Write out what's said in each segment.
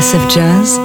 TSF Jazz.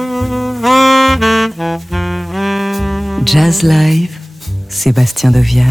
Jazz Live Sébastien Devial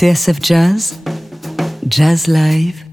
TSF Jazz, Jazz Live,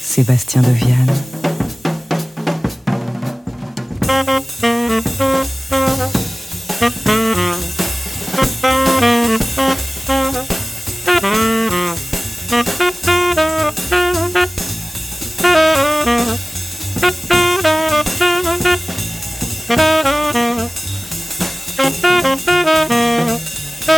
Sébastien Deviane.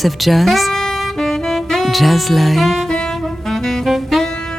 TSF Jazz, Jazz Live,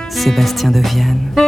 Sébastien Deviane.